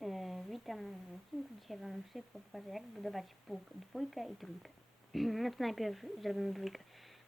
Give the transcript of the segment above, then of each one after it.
E, witam na moim odcinku. Dzisiaj Wam szybko pokażę, jak zbudować pług dwójkę i trójkę. No to najpierw zrobimy dwójkę.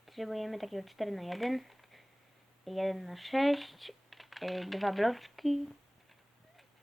Potrzebujemy takiego 4 na 1 1 na 6 e, dwa bloczki,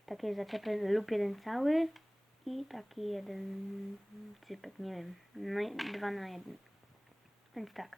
takie zaczepy lub jeden cały i taki jeden cypek, nie wiem, no, i dwa na jeden. Więc tak,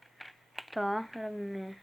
to robimy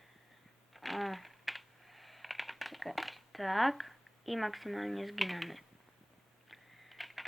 a, czekajcie, tak i maksymalnie zginamy.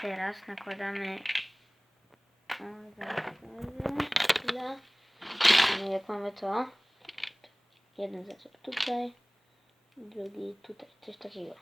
Teraz nakładamy jak mamy to jeden zaczep tutaj drugi tutaj, coś takiego.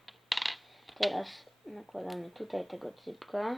Teraz nakładamy tutaj tego cypka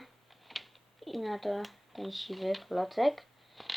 i na to ten siwy klocek.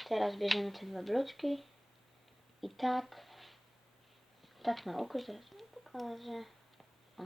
Teraz bierzemy te dwa bloczki i tak tak na oko, wam pokażę. O,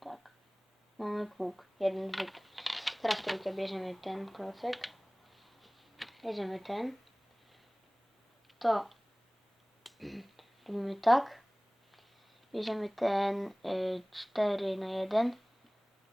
tak. Mamy pług, jeden zwykły teraz trójkę bierzemy ten klocek bierzemy ten to robimy tak bierzemy ten y, 4 na 1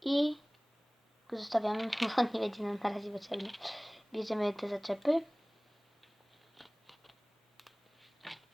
i zostawiamy, bo nie będzie nam na razie potrzebny. Bierzemy te zaczepy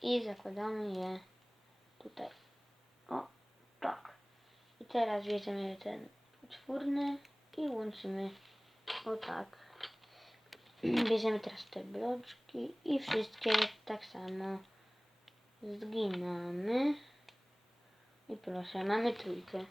i zakładamy je tutaj. O, tak. I teraz bierzemy ten czwórny i łączymy o tak. Bierzemy teraz te bloczki i wszystkie tak samo zginamy. I proszę, mamy trójkę.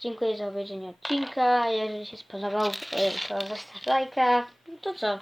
Dziękuję za obejrzenie odcinka. Jeżeli się spodobał, e, to zostaw lajka. No to co?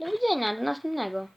Do widzenia, do następnego.